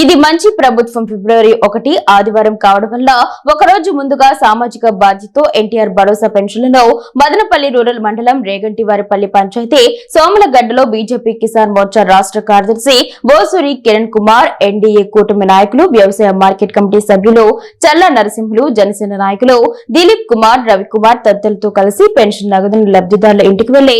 ఇది మంచి ప్రభుత్వం. ఫిబ్రవరి ఒకటి ఆదివారం కావడం వల్ల ఒకరోజు ముందుగా సామాజిక బాధ్యతతో ఎన్టీఆర్ భరోసా పెన్షన్లను మదనపల్లి రూరల్ మండలం రేగంటివారిపల్లి పంచాయతీ సోమలగడ్డలో బీజేపీ కిసాన్ మోర్చా రాష్ట్ర కార్యదర్శి బోసూరి కిరణ్ కుమార్ ఎన్డీఏ కూటమి నాయకులు వ్యవసాయ మార్కెట్ కమిటీ సభ్యులు చల్ల నరసింహులు జనసేన నాయకులు దిలీప్ కుమార్ రవికుమార్ తదితరులతో కలిసి పెన్షన్ నగదును లబ్దిదారుల ఇంటికి వెళ్ళి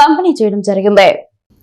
పంపిణీ చేయడం జరిగింది.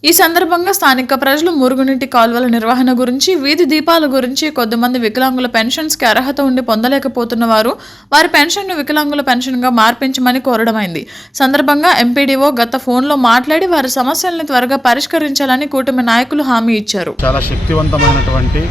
ఈ సందర్భంగా స్థానిక ప్రజలు మురుగునీటి కాలువల నిర్వహణ గురించి వీధి దీపాల గురించి కొద్దిమంది వికలాంగుల పెన్షన్స్కి అర్హత ఉండి పొందలేకపోతున్న వారు వారి పెన్షన్ను వికలాంగుల పెన్షన్గా మార్పించమని కోరడమైంది. సందర్భంగా ఎంపీడీఓ గత ఫోన్లో మాట్లాడి వారి సమస్యల్ని త్వరగా పరిష్కరించాలని కూటమి నాయకులు హామీ ఇచ్చారు. చాలా శక్తివంతమైనటువంటి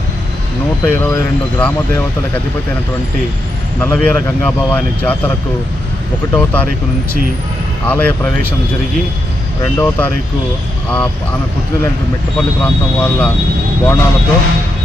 నూట ఇరవై రెండు గ్రామ దేవతలకు అధిపతి అయినటువంటి నల్లవీర గంగాభవాని జాతరకు ఒకటవ తారీఖు నుంచి ఆలయ ప్రవేశం జరిగి రెండవ తారీఖు ఆ ఆమె పుట్టినటువంటి మిట్టపల్లి ప్రాంతం వాళ్ళ బోనాలతో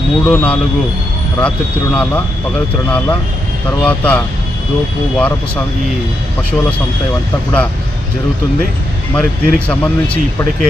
మూడు నాలుగు రాత్రి తిరునాళ్ళ పగలు తిరునాళ్ళ తర్వాత దోపు వారపు ఈ పశువుల సంత ఇవంతా కూడా జరుగుతుంది. మరి దీనికి సంబంధించి ఇప్పటికే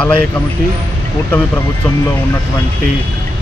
ఆలయ కమిటీ కూటమి ప్రభుత్వంలో ఉన్నటువంటి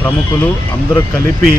ప్రముఖులు అందరూ కలిపి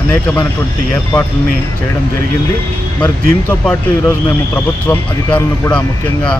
అనేకమైనటువంటి ఏర్పాట్లని చేయడం జరిగింది. మరి దీంతో పాటు ఈరోజు మేము ప్రభుత్వం అధికారులను కూడా ముఖ్యంగా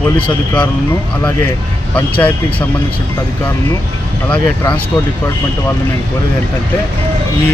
పోలీస్ అధికారులను అలాగే పంచాయతీకి సంబంధించిన అధికారులను అలాగే ట్రాన్స్పోర్ట్ డిపార్ట్మెంట్ వాళ్ళని మేము కోరేది ఏంటంటే ఈ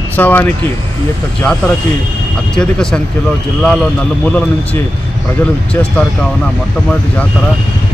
ఉత్సవానికి ఈ యొక్క జాతరకి అత్యధిక సంఖ్యలో జిల్లాలో నలుమూలల నుంచి ప్రజలు ఇచ్చేస్తారు కావున మొట్టమొదటి జాతర.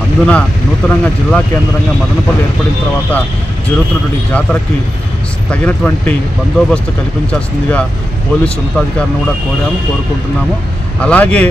అందున నూతనంగా జిల్లా కేంద్రంగా మదనపల్లి ఏర్పడిన తర్వాత జరుగుతున్నటువంటి జాతరకి తగినటువంటి బందోబస్తు కల్పించాల్సిందిగా పోలీసు ఉన్నతాధికారులను కూడా కోరాము కోరుకుంటున్నాము. అలాగే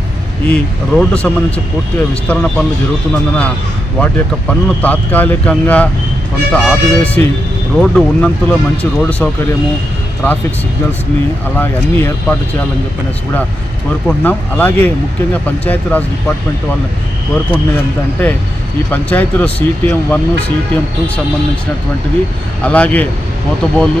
ఈ రోడ్డు సంబంధించి పూర్తిగా విస్తరణ పనులు జరుగుతున్నందున వాటి యొక్క పనులు తాత్కాలికంగా కొంత ఆపివేసి రోడ్డు ఉన్నంతలో మంచి రోడ్డు సౌకర్యము ట్రాఫిక్ సిగ్నల్స్ని అలాగే అన్నీ ఏర్పాటు చేయాలని చెప్పనేసి కూడా కోరుకుంటున్నాం. అలాగే ముఖ్యంగా పంచాయతీరాజ్ డిపార్ట్మెంట్ వాళ్ళని కోరుకుంటున్నది ఏంటంటే ఈ పంచాయతీలో సిటిఎం వన్ సిటిఎం టూకి సంబంధించినటువంటిది అలాగే కోతబోలు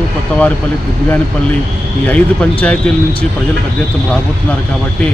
కొత్తవారిపల్లి దిబ్బగానిపల్లి ఈ ఐదు పంచాయతీల నుంచి ప్రజలు పెద్ద ఎత్తున రాబోతున్నారు కాబట్టి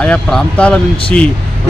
ఆయా ప్రాంతాల నుంచి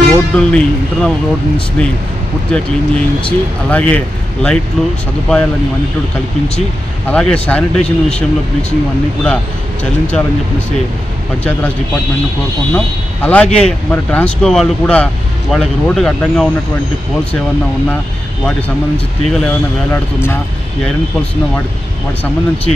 రోడ్డుల్ని ఇంటర్నల్ రోడ్స్ని పూర్తిగా క్లీన్ చేయించి అలాగే లైట్లు సదుపాయాలు ఇవన్నీ కూడా కల్పించి అలాగే శానిటేషన్ విషయంలో బ్లీచింగ్ ఇవన్నీ కూడా చెల్లించాలని చెప్పేసి పంచాయతీరాజ్ డిపార్ట్మెంట్ను కోరుకుంటున్నాం. అలాగే మరి ట్రాన్స్కో వాళ్ళు కూడా వాళ్ళకి రోడ్డుకు అడ్డంగా ఉన్నటువంటి పోల్స్ ఏమన్నా ఉన్నా వాటికి సంబంధించి తీగలు ఏమైనా వేలాడుతున్నా ఈ ఐరన్ పోల్స్ ఉన్న వాటి వాటికి సంబంధించి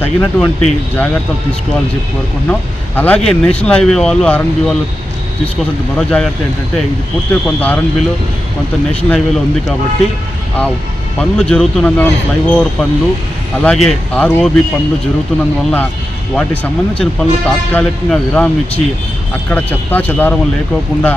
తగినటువంటి జాగ్రత్తలు తీసుకోవాలని చెప్పి కోరుకుంటున్నాం. అలాగే నేషనల్ హైవే వాళ్ళు ఆర్ఎన్బి వాళ్ళు తీసుకోవాల్సిన మరో జాగ్రత్త ఏంటంటే ఇది పూర్తిగా కొంత ఆర్ఎన్బిలో కొంత నేషనల్ హైవేలో ఉంది కాబట్టి ఆ పనులు జరుగుతున్నందువలన ఫ్లైఓవర్ పనులు అలాగే ఆర్ఓబి పనులు జరుగుతున్నందువలన వాటికి సంబంధించిన పనులు తాత్కాలికంగా విరామం ఇచ్చి అక్కడ చెత్తా చెదారం లేకోకుండా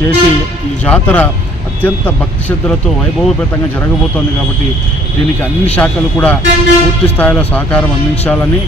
చేసి ఈ జాతర అత్యంత భక్తి శ్రద్ధలతో వైభవపేతంగా జరగబోతోంది కాబట్టి దీనికి అన్ని శాఖలు కూడా పూర్తి స్థాయిలో సహకారం అందించాలని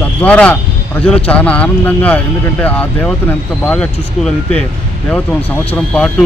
తద్వారా ప్రజలు చాలా ఆనందంగా ఎందుకంటే ఆ దేవతను ఎంత బాగా చూసుకోగలిగితే దేవత సంవత్సరం పాటు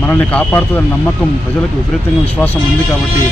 మనల్ని కాపాడుతుందనే నమ్మకం ప్రజలకు విపరీతంగా విశ్వాసం ఉంది కాబట్టి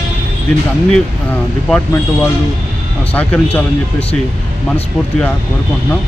దీనికి అన్ని డిపార్ట్మెంట్ వాళ్ళు సహకరించాలని చెప్పేసి మనస్ఫూర్తిగా కోరుకుంటున్నాం.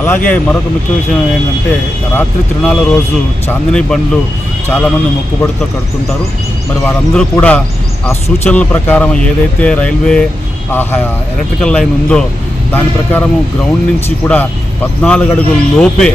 అలాగే మరొక ముఖ్య విషయం ఏంటంటే రాత్రి తిరునాల రోజు చాందిని బండ్లు చాలామంది మొక్కుబడితో కడుతుంటారు. మరి వారందరూ కూడా ఆ సూచనల ప్రకారం ఏదైతే రైల్వే ఆ ఎలక్ట్రికల్ లైన్ ఉందో దాని ప్రకారం గ్రౌండ్ నుంచి కూడా పద్నాలుగు అడుగుల లోపే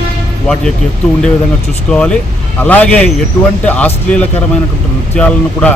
వాటి యొక్క ఎత్తు ఉండే విధంగా చూసుకోవాలి. అలాగే ఎటువంటి ఆశ్లీలకరమైనటువంటి నృత్యాలను కూడా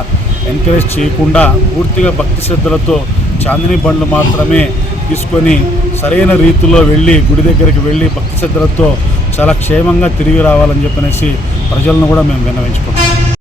ఎంకరేజ్ చేయకుండా పూర్తిగా భక్తి శ్రద్ధలతో చాందిని బండ్లు మాత్రమే తీసుకొని సరైన రీతిలో వెళ్ళి గుడి దగ్గరికి వెళ్ళి భక్తి శ్రద్ధలతో చాలా క్షేమంగా తిరిగి రావాలని చెప్పనేసి ప్రజలను కూడా మేము విన్నవించుకుంటాం